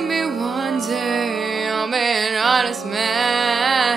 maybe one day I'm an honest man.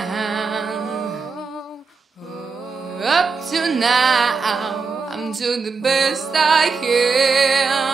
Up to now, I'm doing the best I can.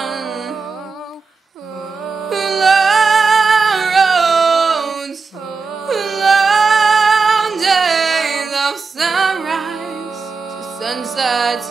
Sunset,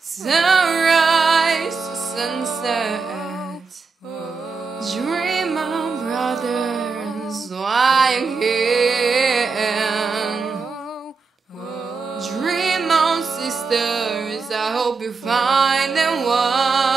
sunrise sunset. Dream on, brothers, why can. Dream on, sisters, I hope you find the one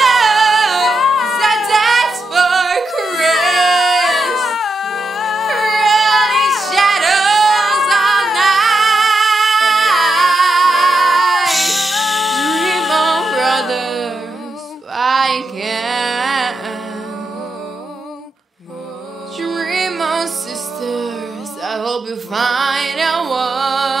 hope you find a one.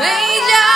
Made